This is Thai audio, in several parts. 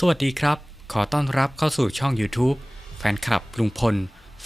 สวัสดีครับ ขอต้อนรับเข้าสู่ช่อง YouTube แฟนคลับลุงพล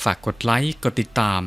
ฝากกดไลค์ กดติดตาม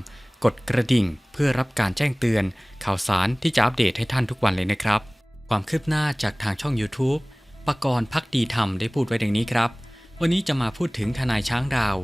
กดกระดิ่ง เพื่อรับการแจ้งเตือน ข่าวสารที่จะอัปเดตให้ท่านทุกวันเลยนะครับ ความคืบหน้าจากทางช่อง YouTube ปกรณ์พักดีธรรมได้พูดไว้ดังนี้ครับ วันนี้จะมาพูดถึงทนายช้างดาว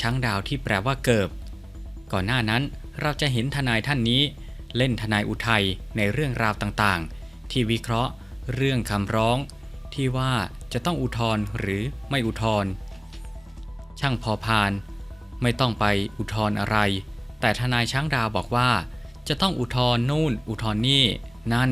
ช้างดาวที่แปลว่าเกิบ ก่อนหน้านั้นเราจะเห็นทนายท่านนี้ เล่นทนายอุทัยในเรื่องราวต่างๆ ที่วิเคราะห์ เรื่องคำร้อง ที่ว่า จะต้องอุทธร์หรือไม่อุทธร์ช่างพอพาน ไม่ต้องไปอุทธร์อะไร แต่ทนายช้างดาวบอกว่า จะต้องอุทธร์นู่นอุทธร์นี่ นั่น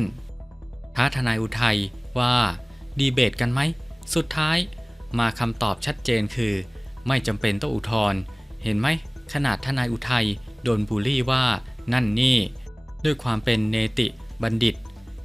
ท้าทนายอุทัยว่าดีเบตกันไหม สุดท้ายมาคำตอบชัดเจนคือ ไม่จำเป็นต้องอุทธร์เห็นไหมขนาดทนายอุทัยโดนบูลลี่ว่า นั่นนี่ ด้วยความเป็นเนติบัณฑิต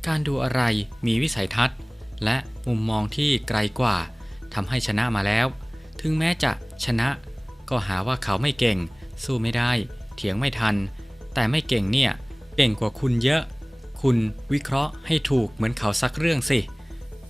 การดูอะไรมีวิสัยทัศน์ และมุมมองที่ไกลกว่าทำให้ชนะมาแล้ว ถึงแม้จะชนะ ก็หาว่าเขาไม่เก่ง สู้ไม่ได้ เถียงไม่ทัน แต่ไม่เก่งเนี่ย เก่งกว่าคุณเยอะ คุณวิเคราะห์ให้ถูกเหมือนเขาสักเรื่องสิ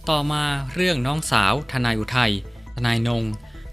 ต่อมาเรื่องน้องสาวทนายอุทัย ทนายนง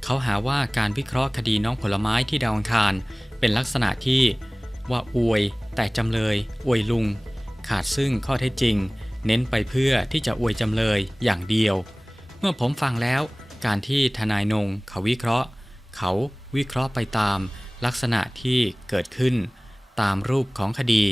เขาหาว่าการวิเคราะห์คดีน้องผลไม้ที่ดาวอังคาร เป็นลักษณะที่ว่าอวย แต่จำเลย อวยลุง ขาดซึ่งข้อเท็จจริง เน้นไปเพื่อที่จะอวยจำเลยอย่างเดียว เมื่อผมฟังแล้ว การที่ทนายนงเขาวิเคราะห์ เขาวิเคราะห์ไปตาม ลักษณะที่เกิดขึ้น ตามรูปของคดี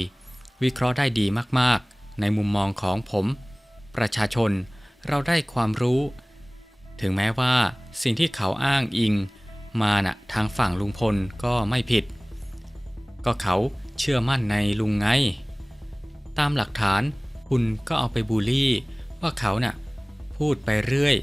วิเคราะห์ได้ดีมากๆ ในมุมมองของผม ประชาชนเราได้ความรู้ ถึงแม้ว่าสิ่งที่เขาอ้างอิง มาน่ะทางฝั่งลุงพลก็ไม่ผิด ก็เขาเชื่อมั่นในลุงไง ตามหลักฐาน คุณก็เอาไปบูลลี่ ว่าเขาน่ะพูดไปเรื่อย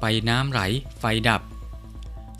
ไปน้ำไหลไฟดับ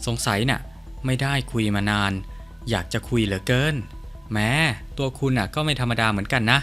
สงสัยน่ะไม่ได้คุยมานาน อยากจะคุยเหลือเกิน แม้ตัวคุณน่ะก็ไม่ธรรมดาเหมือนกันนะ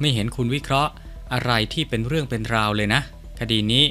ไม่เห็นคุณวิเคราะห์อะไรที่เป็นเรื่องเป็นราวเลยนะ คดีนี้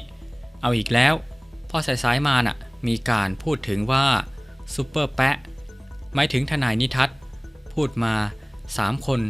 เอาอีกแล้ว พอสายๆมาน่ะมีการพูดถึงว่าซูเปอร์แปะหมายถึงทนายนิทัศน์พูดมา 3 คน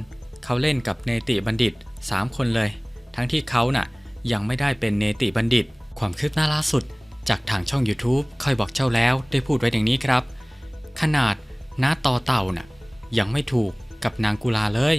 เขาเล่นกับเนติบัณฑิต 3 คนเลย ทั้งที่เขาน่ะยังไม่ได้เป็นเนติบัณฑิต ความคืบหน้าล่าสุด จากทางช่อง YouTube ค่อยบอกเจ้าแล้วได้พูดไว้อย่างนี้ครับ ขนาดน้าต่อเต่าน่ะยังไม่ถูกกับนางกุลาเลย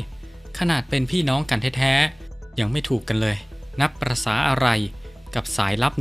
ขนาดเป็นพี่น้องกันแท้ๆ ยังไม่ถูกกันเลย นับประษาอะไรกับสายลับ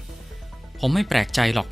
101 ผมไม่แปลกใจหรอก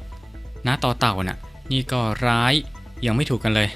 น้าต่อเต่าน่ะนี่ก็ร้ายยังไม่ถูกกันเลย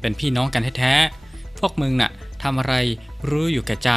เป็นพี่น้องกันแท้ๆ พวกมึงน่ะทำอะไรรู้อยู่แก่ใจ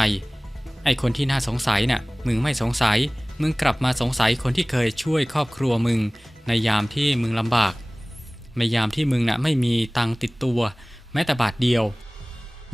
ไอคนที่น่าสงสัยน่ะ มึงไม่สงสัย มึงกลับมาสงสัยคนที่เคยช่วยครอบครัวมึง ในยามที่มึงลำบาก ในยามที่มึงน่ะไม่มีตังติดตัว แม้แต่บาทเดียว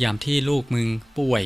ยามที่ลูกมึงป่วย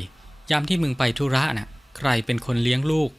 ยามที่มึงไปธุระน่ะ ใครเป็นคนเลี้ยงลูก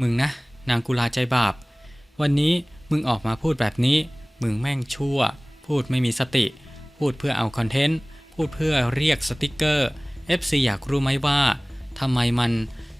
มึงนะ นางกุลาใจบาป วันนี้มึงออกมาพูดแบบนี้ มึงแม่งชั่ว พูดไม่มีสติ พูดเพื่อเอาคอนเทนต์ พูดเพื่อเรียกสติกเกอร์ FC อยากรู้ไหมว่าทำไมมัน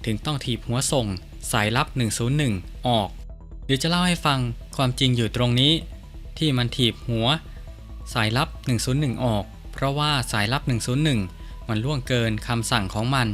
ถึงต้องถีบหัวส่ง สายลับ 101 ออก เดี๋ยวจะเล่าให้ฟังความจริงอยู่ตรงนี้ ที่มันถีบหัว สายลับ 101 ออก เพราะว่าสายลับ 101 มันล่วงเกินคำสั่งของมัน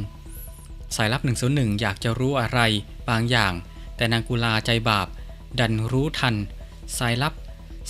สายลับ 101 อยากจะรู้อะไรบางอย่าง แต่นางกุลาใจบาป ดันรู้ทัน สายลับ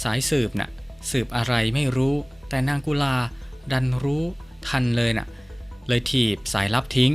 สายสืบน่ะสืบอะไรไม่รู้ แต่นางกุลาดันรู้ทันเลยน่ะ เลยถีบสายลับทิ้ง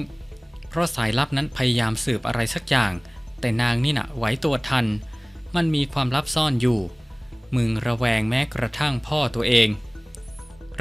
เพราะสายลับนั้นพยายามสืบอะไรสักอย่าง แต่นางนี่น่ะไหวตัวทัน มันมีความลับซ่อนอยู่ มึงระแวงแม้กระทั่งพ่อตัวเอง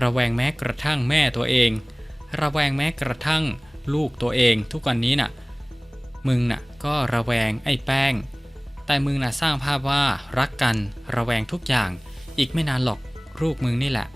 ระแวงแม้กระทั่งแม่ตัวเอง ระแวงแม้กระทั่งลูกตัวเองทุกวันนี้น่ะ มึงน่ะก็ระแวงไอ้แป้ง แต่มึงน่ะสร้างภาพว่ารักกันระแวงทุกอย่าง อีกไม่นานหรอกลูกมึงนี่แหละ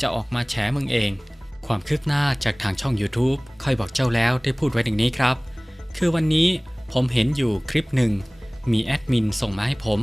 จะออกมาแฉมึงเอง ความคืบหน้าจากทางช่อง YouTube ค่อยบอกเจ้าแล้วได้พูดไว้อย่างนี้ครับ คือวันนี้ผมเห็นอยู่คลิปหนึ่ง มีแอดมินส่งมาให้ผม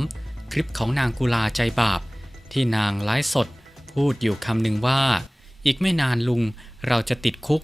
คลิปของนางกุลาใจบาป ที่นางไลฟ์สด พูดอยู่คำหนึ่งว่า อีกไม่นานลุงเราจะติดคุก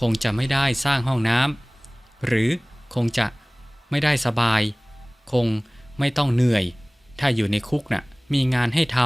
คงจะไม่ได้สร้างห้องน้ำหรือคงจะไม่ได้สบาย คงไม่ต้องเหนื่อย ถ้าอยู่ในคุกน่ะมีงานให้ท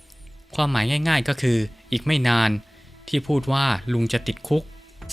ำความหมายง่าย ๆ ก็คือ อีกไม่นาน ที่พูดว่าลุงจะติดคุก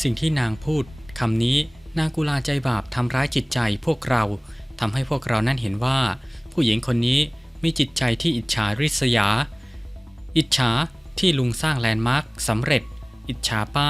สิ่งที่นางพูดคำนี้นางกุลาใจบาปทำร้ายจิตใจพวกเราทำให้พวกเรานั้นเห็นว่า ผู้หญิงคนนี้มีจิตใจที่อิจฉาริษยา อิจฉาที่ลุงสร้างแลนด์มาร์คสำเร็จ อิจฉาป้า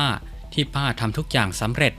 ที่ป้าทำทุกอย่างสำเร็จ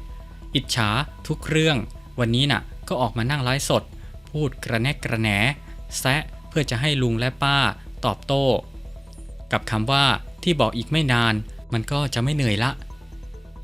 อิจฉาทุกเรื่อง วันนี้น่ะก็ออกมานั่งไลฟ์สด พูดกระแนกกระแหนแซะเพื่อจะให้ลุงและป้าตอบโต้ กับคำว่าที่บอกอีกไม่นาน มันก็จะไม่เหนื่อยละ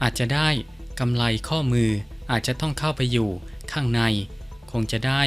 อาจจะได้กำไรข้อมืออาจจะต้องเข้าไปอยู่ข้างใน คงจะได้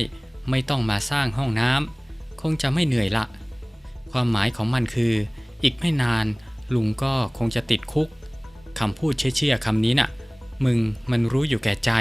ไม่ต้องมาสร้างห้องน้ำคงจะไม่เหนื่อยละ ความหมายของมันคือ อีกไม่นานลุงก็คงจะติดคุกคำพูดเชี่ยๆคำนี้น่ะ มึงมันรู้อยู่แก่ใจ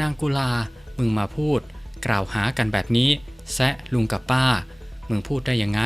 นางกุลา มึงมาพูด กล่าวหากันแบบนี้ แซะลุงกับป้า มึงพูดได้ยังไง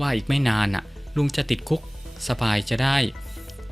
ว่าอีกไม่นานน่ะ ลุงจะติดคุก สบายจะได้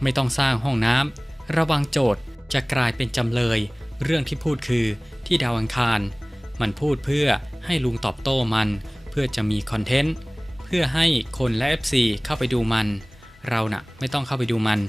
ไม่ต้องสร้างห้องน้ำระวังโจทย์จะกลายเป็นจำเลย เรื่องที่พูดคือที่ดาวอังคาร มันพูดเพื่อให้ลุงตอบโต้มัน เพื่อจะมีคอนเทนต์ เพื่อให้คนและ FC เข้าไปดูมัน เราน่ะไม่ต้องเข้าไปดูมัน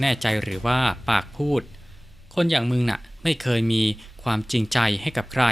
แน่ใจหรือว่าปากพูด คนอย่างมึงน่ะไม่เคยมีความจริงใจให้กับใคร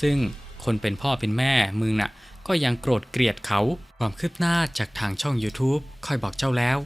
ซึ่งคนเป็นพ่อเป็นแม่มึงน่ะก็ยังโกรธเกลียดเขา ความคืบหน้าจากทางช่อง YouTube ค่อยบอกเจ้าแล้ว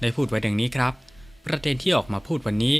ได้พูดไว้ดังนี้ครับ ประเด็นที่ออกมาพูดวันนี้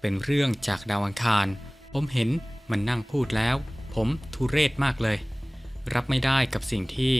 เป็นเรื่องจากดาวอังคาร ผมเห็นมันนั่งพูดแล้ว ผมทุเรศมากเลย รับไม่ได้กับสิ่งที่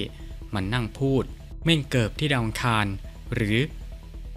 มันนั่งพูด เม่งเกิบที่ดาวอังคาร หรือ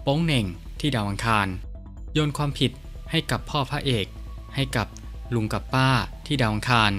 โป้งเหน่งที่ดาวอังคาร โยนความผิดให้กับพ่อพระเอก ให้กับลุงกับป้าที่ดาวอังคาร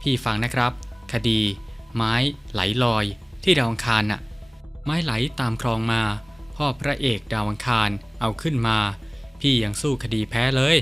พี่ฟังนะครับ คดี ไม้ไหลลอยที่ดาวอังคารน่ะ ไม้ไหลตามคลองมา พ่อพระเอกดาวังคารเอาขึ้นมา พี่ยังสู้คดีแพ้เลย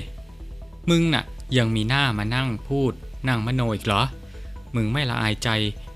มึงน่ะยังมีหน้ามานั่งพูด นั่งมโนอีกเหรอ มึงไม่ละอายใจ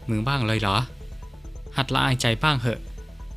มึงบ้างเลยเหรอ หัดละอายใจบ้างเหอะ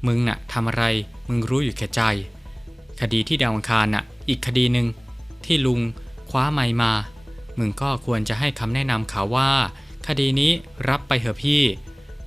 มึงน่ะทำอะไรมึงรู้อยู่แก่ใจ คดีที่ดาวังคารน่ะ อีกคดีหนึ่งที่ลุงคว้าไม้มา มึงก็ควรจะให้คำแนะนำเขาว่า คดีนี้รับไปเหอะพี่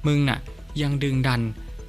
มึงน่ะยังดึงดัน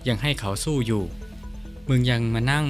ยังให้เขาสู้อยู่ มึงยังมานั่ง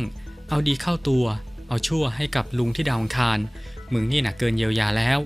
เอาดีเข้าตัว เอาชั่วให้กับลุงที่ดาวอังคาร มึงนี่หน่ะเกินเยียวยาแล้ว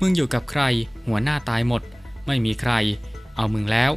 มึงอยู่กับใคร หัวหน้าตายหมด ไม่มีใคร เอามึงแล้ว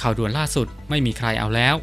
ข่าวด่วนล่าสุดไม่มีใครเอาแล้ว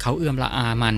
เขาเอื้อมละอามัน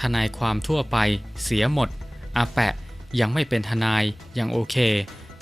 ทนายความทั่วไป เสียหมด อาแปะยังไม่เป็นทนายยังโอเค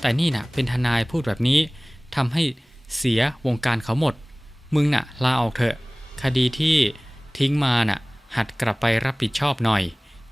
แต่นี่น่ะเป็นทนายพูดแบบนี้ทำให้เสียวงการเขาหมด มึงน่ะลาออกเถอะ คดีที่ทิ้งมาน่ะ หัดกลับไปรับผิดชอบหน่อย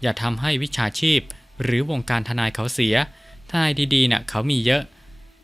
อย่าทำให้วิชาชีพ หรือวงการทนายเขาเสีย ทนายดีๆน่ะเขามีเยอะ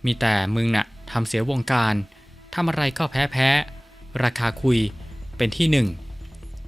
มีแต่มึงน่ะทำเสียวงการทำอะไรก็แพ้แพ้ๆราคาคุยเป็นที่หนึ่ง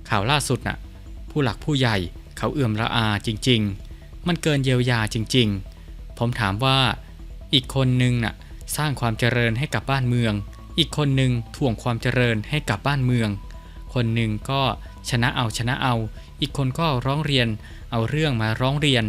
ข่าวล่าสุดน่ะผู้หลักผู้ใหญ่เขาเอื่อมละอาจริง ๆ มันเกินเยียวยาจริง ๆ ผมถามว่าอีกคนนึงน่ะสร้างความเจริญให้กับบ้านเมือง อีกคนนึงถ่วงความเจริญให้กับบ้านเมือง คนหนึ่งก็ ชนะเอาชนะเอา อีกคนก็ร้องเรียน เอาเรื่องมาร้องเรียน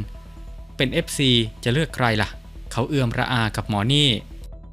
เป็น FC จะเลือกใครล่ะ เขาเอื่อมระอากับหมอนี่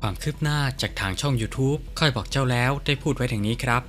ความคืบหน้าจากทางช่อง YouTube ค่อยบอกเจ้าแล้วได้พูดไว้อย่างนี้ครับ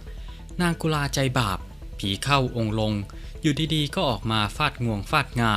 นางกุลาใจบาป ผีเข้าองค์ลง อยู่ดีๆ ก็ออกมาฟาดงวงฟาดงา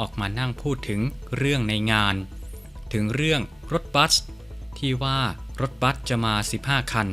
ออกมานั่งพูดถึงเรื่องในงาน ถึงเรื่องรถบัส ที่ว่ารถบัสจะมา 15 คัน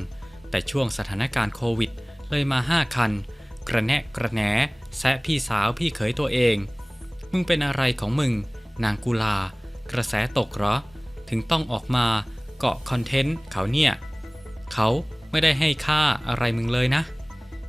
แต่ช่วงสถานการณ์โควิด เลยมา 5 คัน กระแนะกระแหนแซะพี่สาวพี่เขยตัวเอง มึงเป็นอะไรของมึง นางกุลา กระแสตกเหรอ ถึงต้องออกมาเกาะคอนเทนต์เขาเนี่ย เขาไม่ได้ให้ค่าอะไรมึงเลยนะ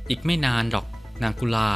อีกไม่นานหรอกนางกุลา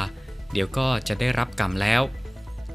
เดี๋ยวก็จะได้รับกรรมแล้ว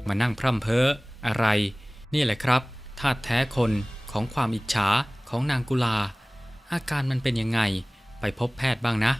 มานั่งพร่ำเพ้ออะไร นี่แหละครับธาตุแท้คนของความอิจฉาของนางกุลา อาการมันเป็นยังไง ไปพบแพทย์บ้างนะ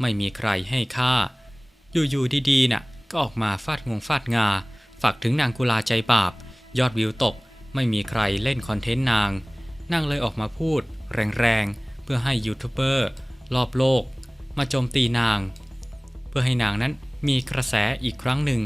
ไม่มีใครให้ค่า อยู่ๆดีๆน่ะก็ออกมาฟาดงงฟาดงา ฝากถึงนางกุลาใจบาป ยอดวิวตก ไม่มีใครเล่นคอนเทนต์นาง นางเลยออกมาพูด แรงๆ เพื่อให้ยูทูบเบอร์รอบโลก มาโจมตีนาง เพื่อให้นางนั้นมีกระแสอีกครั้งหนึ่ง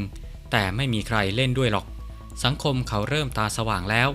แต่ไม่มีใครเล่นด้วยหรอก สังคมเขาเริ่มตาสว่างแล้ว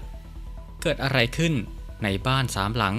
เกิดอะไรขึ้นในบ้านสามหลัง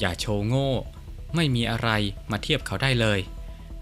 อย่าโชว์โง่ ไม่มีอะไรมาเทียบเขาได้เลย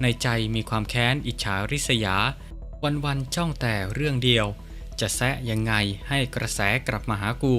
ในใจมีความแค้นอิจฉาริษยา วันๆจ้องแต่เรื่องเดียว จะแซะยังไงให้กระแสกลับมาหากู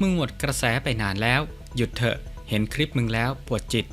มึงหมดกระแสไปนานแล้ว หยุดเถอะ เห็นคลิปมึงแล้วปวดจิต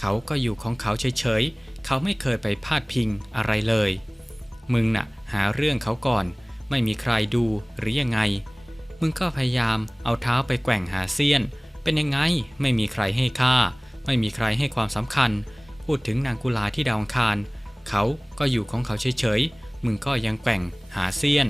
เขาก็อยู่ของเขาเฉยๆ เขาไม่เคยไปพาดพิงอะไรเลย มึงน่ะ หาเรื่องเขาก่อน ไม่มีใครดูหรือยังไง มึงก็พยายามเอาเท้าไปแกว่งหาเซียน เป็นยังไงไม่มีใครให้ค่า ไม่มีใครให้ความสำคัญ พูดถึงนางกุลาที่ดาวังคาร เขาก็อยู่ของเขาเฉยๆ มึงก็ยังแกว่งหาเซียน